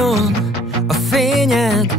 Ragyogjon a fényed,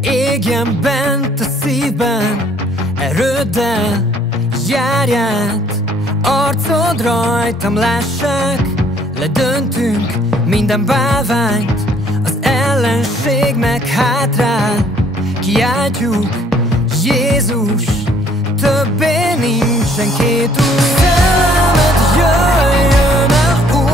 égjen bent a szívben, erőddel járj át, arcod rajtam lássák, ledöntünk minden báványt, az ellenség meg hátrál, kiáltjuk, Jézus, többé nincsen két út.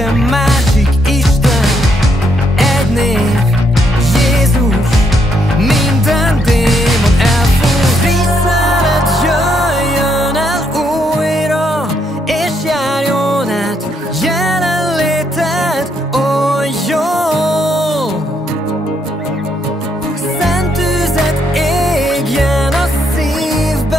In my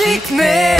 Schick.